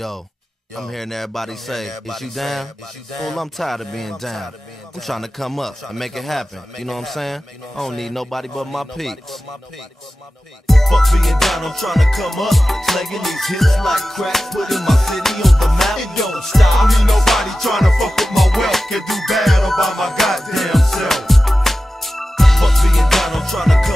Yo, I'm hearing everybody say, is you down? Well, I'm tired of being down. I'm trying to come up and make it happen. You know what I'm saying? I don't need nobody but my peeps. Fuck being down, I'm trying to come up. Slanging these hits like crack, putting my city on the map. It don't stop. I mean, nobody trying to fuck with my wealth can do bad by my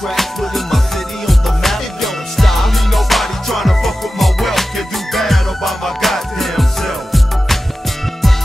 crack, putting my city on the map. It don't stop. mean, nobody trying to fuck with my wealth can do bad all by my goddamn self.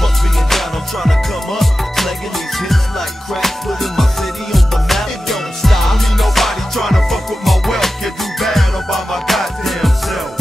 Fuck being down, I'm trying to come up. Slanging these hits like crack, putting my city on the map. It don't stop. mean, nobody trying to fuck with my wealth can do bad all by my goddamn self.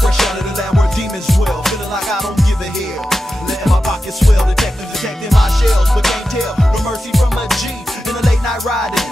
Fresh out of the land where demons dwell, feeling like I don't give a hell. Letting my pockets swell, detective detecting my shells, but can't tell. No mercy from a G in the late night riding.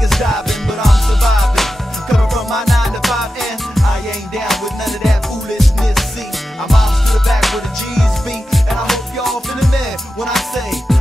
Niggas diving, but I'm surviving. Coming from my nine to five, and I ain't down with none of that foolishness. See, I bounce to the back where the G's beat, and I hope y'all feeling mad when I say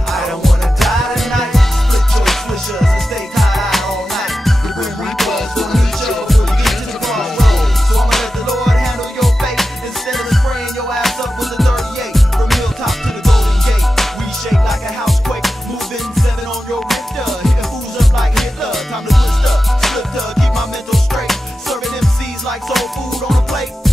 like soul food on a plate.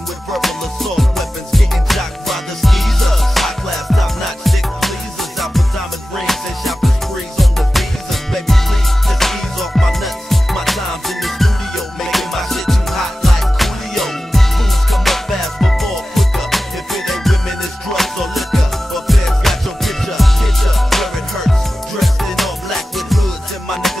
my niggas